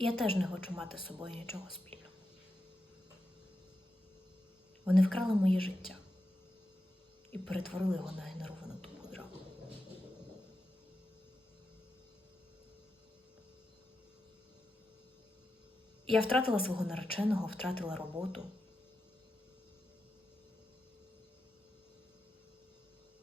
Я теж не хочу мати з собою нічого спільного. Вони вкрали моє життя і перетворили його на генеровану тупу драму. Я втратила свого нареченого, втратила роботу.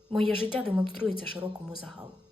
Моє життя демонструється широкому загалу.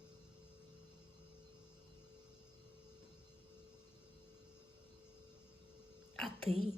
Ти?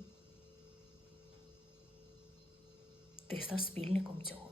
Ти став спільником цього.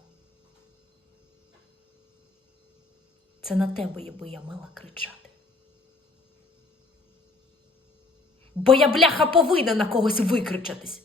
Це на тебе є, бо я мала кричати. Бо я бляха повинна на когось викричатись.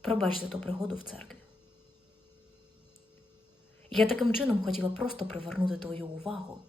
Пробач за ту пригоду в церкві. Я таким чином хотіла просто привернути твою увагу,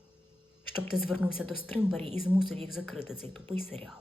щоб ти звернувся до стримбарі і змусив їх закрити цей тупий серіал.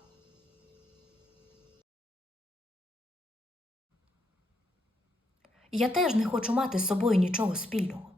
Я теж не хочу мати з собою нічого спільного.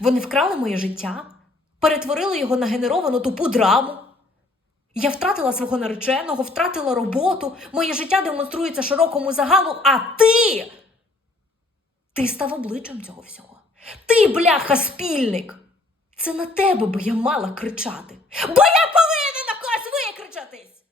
Вони вкрали моє життя, перетворили його на генеровану тупу драму. Я втратила свого нареченого, втратила роботу, моє життя демонструється широкому загалу, а ти. Ти став обличчям цього всього. Ти, бляха, спільник. Це на тебе би я мала кричати. Бо я повинна на когось викричатись.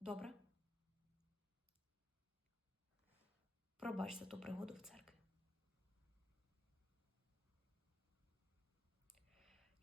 Добре? Пробач ту пригоду в церкві.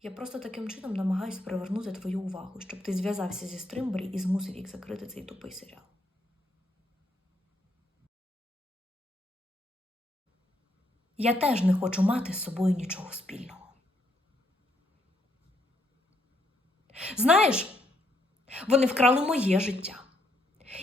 Я просто таким чином намагаюсь привернути твою увагу, щоб ти зв'язався зі стримбері і змусив їх закрити цей тупий серіал. Я теж не хочу мати з собою нічого спільного. Знаєш, вони вкрали моє життя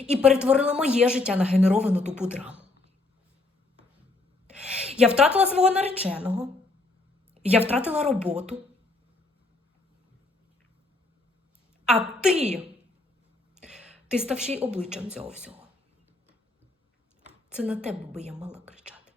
і перетворили моє життя на генеровану тупу драму. Я втратила свого нареченого, я втратила роботу. А ти, ти став ще й обличчям цього всього. Це на тебе би я мала кричати.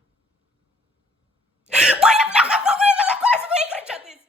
Бо я бляха повинна на когось викричатись!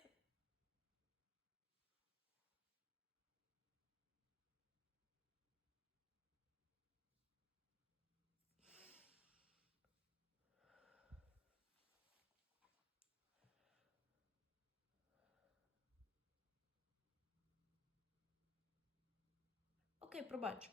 Окей, пробач.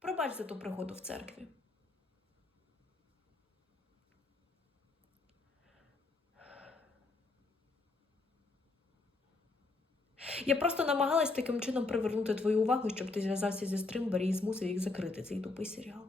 Пробач за ту пригоду в церкві. Я просто намагалась таким чином привернути твою увагу, щоб ти зв'язався зі стримбері і змусив їх закрити цей тупий серіал.